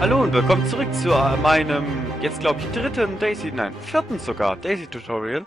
Hallo und willkommen zurück zu äh, meinem, jetzt glaube ich, dritten Daisy, nein, vierten sogar, Daisy-Tutorial.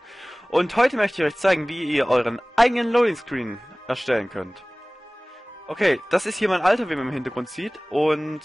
Und heute möchte ich euch zeigen, wie ihr euren eigenen Loading-Screen erstellen könnt. Okay, das ist hier mein alter, wie man im Hintergrund sieht. Und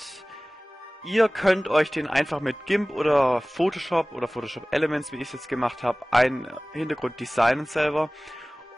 ihr könnt euch den einfach mit GIMP oder Photoshop oder Photoshop Elements, wie ich es jetzt gemacht habe, einen Hintergrund designen selber.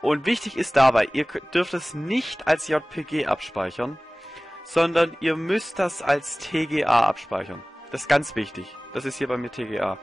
Und wichtig ist dabei, ihr dürft es nicht als JPG abspeichern, sondern ihr müsst das als TGA abspeichern. Das ist ganz wichtig. Das ist hier bei mir TGA.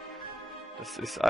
Das ist äh,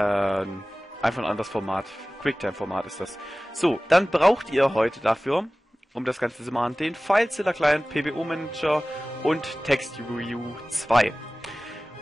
einfach ein anderes Format. QuickTime-Format ist das. So, dann braucht ihr heute dafür, um das Ganze zu machen, den FileZilla Client, PBO Manager und TextView 2.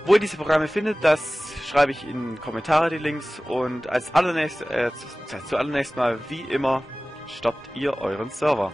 Wo ihr diese Programme findet, das schreibe ich in Kommentare die Links und als allernächst, äh, zu, zu allernächst mal, wie immer, stoppt ihr euren Server.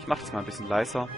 Ich mache das mal ein bisschen leiser.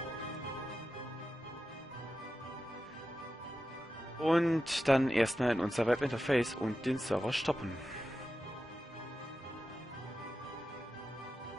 Und dann erstmal in unser Webinterface und den Server stoppen.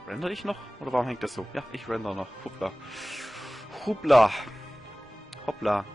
Render ich noch? Oder warum hängt das so? Ja, ich render noch. Hoppla. Hoppla. Hoppla.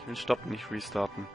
Ich will stoppen, nicht restarten.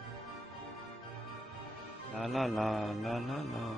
La la la la la la.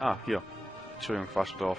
Ah, hier. Entschuldigung, Quaschdorf.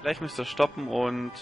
Gleich müsst ihr stoppen und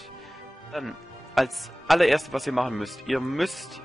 dann als allererstes, was ihr machen müsst, ihr müsst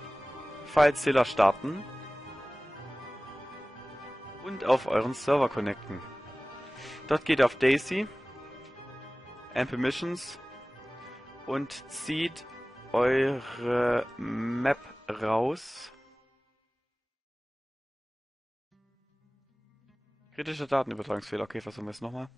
FileZilla starten und auf euren Server connecten. Dort geht ihr auf Daisy, and Permissions und zieht eure Map raus Kritischer Datenübertragungsfehler. Okay, versuchen wir es nochmal.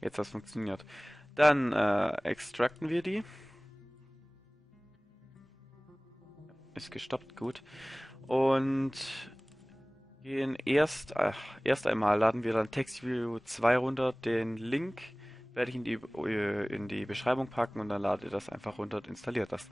Jetzt hat es funktioniert. Dann äh, extracten wir die. Ist gestoppt, gut. Und gehen erst, ach, erst einmal laden wir dann TextView 2 runter. Den Link werde ich in die, äh, in die Beschreibung packen und dann ladet ihr das einfach runter und installiert das.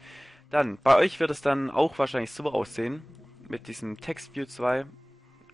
Dann, bei euch wird es dann auch wahrscheinlich so aussehen, mit diesem TextView 2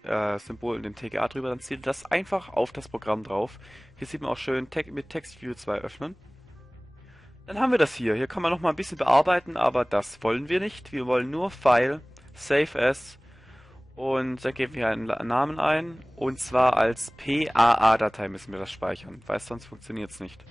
äh, Symbol in dem TGA drüber, dann zieht das einfach auf das Programm drauf. Hier sieht man auch schön te mit TextView 2 öffnen. Dann haben wir das hier. Hier kann man noch mal ein bisschen bearbeiten, aber das wollen wir nicht. Wir wollen nur File, Save As und da geben wir einen Namen ein und zwar als PAA-Datei müssen wir das speichern, weil sonst funktioniert es nicht.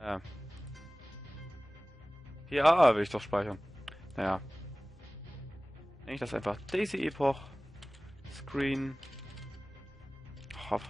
Ja. PAA will ich doch speichern. Naja, Nenne ich das einfach Daisy Epoch. Screen. Oh.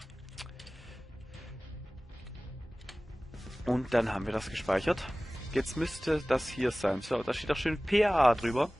Und dann haben wir das gespeichert. Jetzt müsste das hier sein. So, da steht auch schön PAA drüber.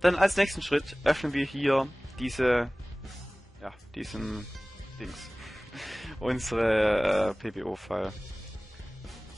Dann als nächsten Schritt öffnen wir hier diese, ja, diesen Dings. Unsere äh, PBO-File.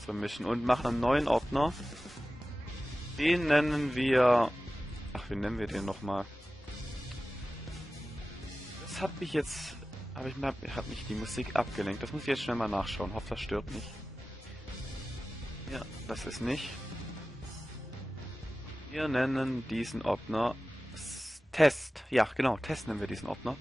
Submission und machen einen neuen Ordner. Den nennen wir, ach, wie nennen wir den nochmal? hat mich jetzt... Habe ich hat mich die Musik abgelenkt. Das muss ich jetzt schnell mal nachschauen. Hoffe, das stört nicht. Ja, das ist nicht. Wir nennen diesen Ordner Test. Ja, genau, Test nennen wir diesen Ordner.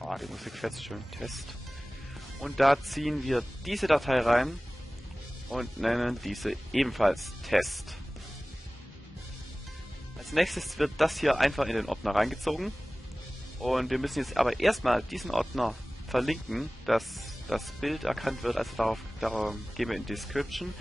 Oh, die Musik fetzt schön. Test. Und da ziehen wir diese Datei rein und nennen diese ebenfalls Test. Als nächstes wird das hier einfach in den Ordner reingezogen. Und wir müssen jetzt aber erstmal diesen Ordner verlinken, dass das Bild erkannt wird. Also darauf, darauf gehen wir in Description.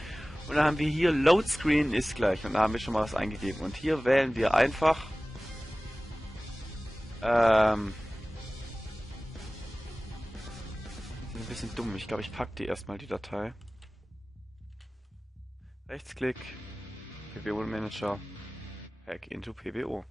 Und dann haben wir hier Load Screen ist gleich. Und da haben wir schon mal was eingegeben. Und hier wählen wir einfach ähm, ein bisschen dumm. Ich glaube, ich packe die erstmal die Datei. Rechtsklick, PBO Manager, Hack into PBO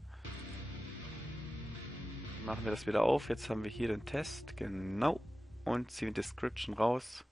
machen wir das wieder auf. Jetzt haben wir hier den Test. Genau. Und ziehen Description raus.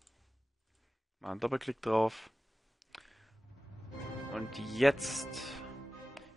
Machen Doppelklick drauf. Und Und jetzt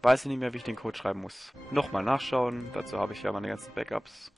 weiß ich nicht mehr, wie ich den Code schreiben muss. Nochmal nachschauen. Dazu habe ich ja meine ganzen Backups.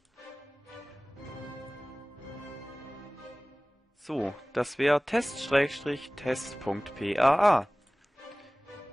So, das wäre test-test.paa.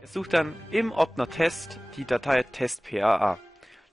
Es sucht dann im Ordner Test die Datei test.paa.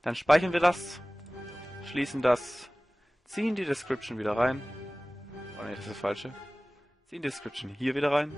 Dann speichern wir das, schließen das, ziehen die Description wieder rein. Oh ne, das ist das falsche. Ziehen die Description hier wieder rein.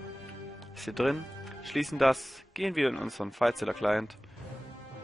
Ist hier drin. Schließen das, gehen wir in unseren FileZilla Client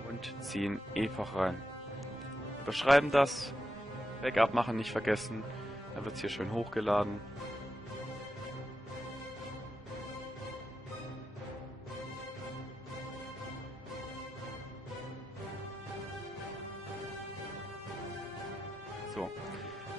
und ziehen Epoch rein. Überschreiben das, Backup machen nicht vergessen, dann wird es hier schön hochgeladen.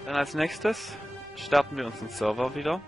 Dann als nächstes starten wir unseren Server wieder.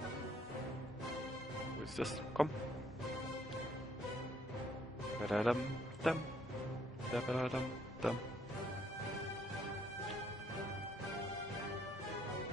Wo ist das? Komm.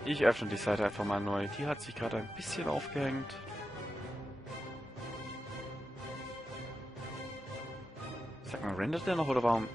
Ich öffne die Seite einfach mal neu. Die hat sich gerade ein bisschen aufgehängt. Sag mal, rendert der noch oder warum?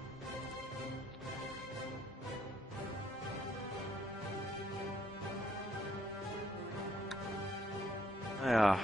Naja.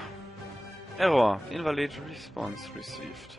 Error. Invalid Response received.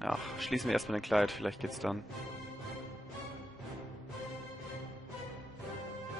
Ach, schließen wir erstmal den Kleid, vielleicht geht's dann.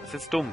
Das ist jetzt dumm.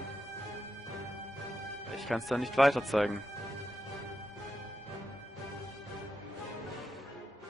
Ich kann es da nicht weiter zeigen.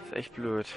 Ist echt blöd.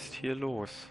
Ist hier los?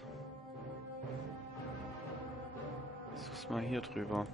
Versuch's mal hier drüber.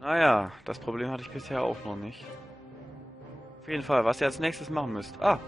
Naja, das Problem hatte ich bisher auch noch nicht. Auf jeden Fall, was ihr als nächstes machen müsst. Ah!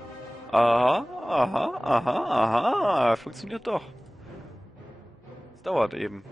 Aha, aha, aha, aha. Funktioniert doch. Es dauert eben.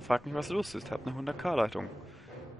Frag mich, was los ist. Hat eine 100k-Leitung.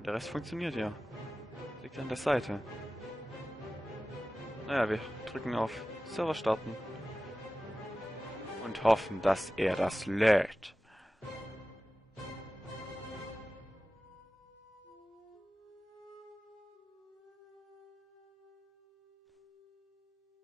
Der Rest funktioniert ja. Liegt an der Seite. Naja, wir drücken auf Server starten. Und hoffen, dass er das lädt.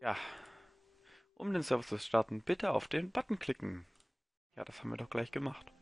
Ja. Um den Server zu starten, bitte auf den Button klicken. Ja, das haben wir doch gleich gemacht.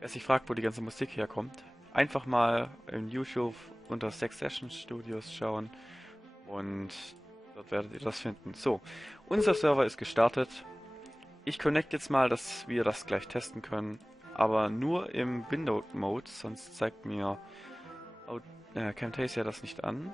Wer sich fragt, wo die ganze Musik herkommt, einfach mal in YouTube unter Session Studios schauen und dort werdet ihr das finden. So, unser Server ist gestartet. Ich connect jetzt mal, dass wir das gleich testen können, aber nur im Window-Mode, sonst zeigt mir äh, Camtasia das nicht an.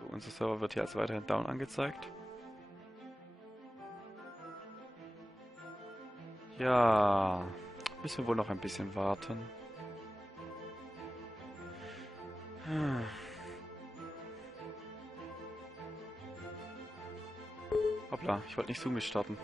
So, unser Server wird hier als weiterhin down angezeigt. Ja, müssen wir wohl noch ein bisschen warten. Hm. Hoppla, ich wollte nicht Zoom starten.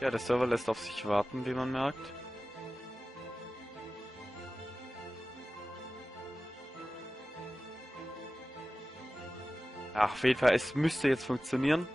Ja, der Server lässt auf sich warten, wie man merkt. Ach, auf jeden Fall, es müsste jetzt funktionieren.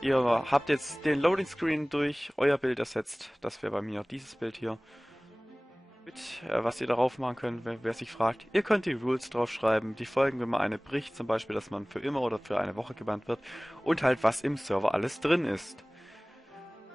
Ihr habt jetzt den Loading Screen durch euer Bild ersetzt. Das wäre bei mir dieses Bild hier. Mit, äh, was ihr darauf machen könnt, wer, wer, sich fragt. Ihr könnt die Rules draufschreiben, die Folgen, wenn man eine bricht, zum Beispiel, dass man für immer oder für eine Woche gebannt wird. Und halt, was im Server alles drin ist.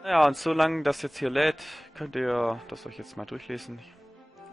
Naja, und solange das jetzt hier lädt, könnt ihr das euch jetzt mal durchlesen.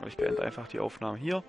Ich beende einfach die Aufnahme hier.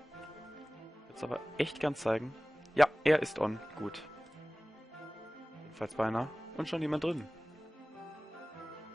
Jetzt aber echt ganz zeigen. Ja, er ist on. Gut. Falls beinahe. Und schon jemand drin.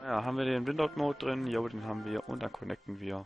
Ja, haben wir den Windows-Mode drin? Jo, den haben wir. Und dann connecten wir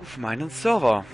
auf meinen Server.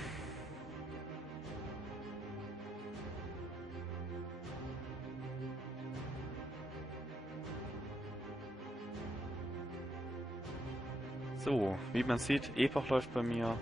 So, wie man sieht, Epoch läuft bei mir.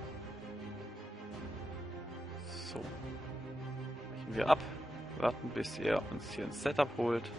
Brechen wir ab. Warten, bis er uns hier ein Setup holt.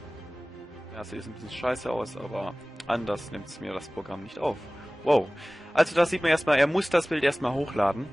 Ja, sieht ein bisschen scheiße aus, aber anders nimmt es mir das Programm nicht auf. Wow. Also da sieht man erstmal, er muss das Bild erstmal hochladen.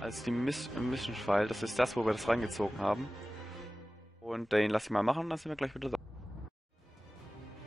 Als die Mission File. Das ist das, wo wir das reingezogen haben. Und den lasse ich mal machen, dann sind wir gleich wieder da.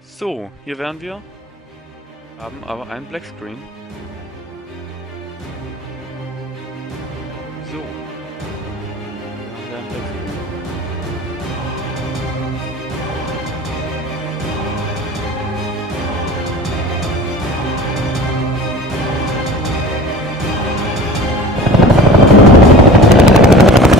So, hier wären wir. Haben aber einen Black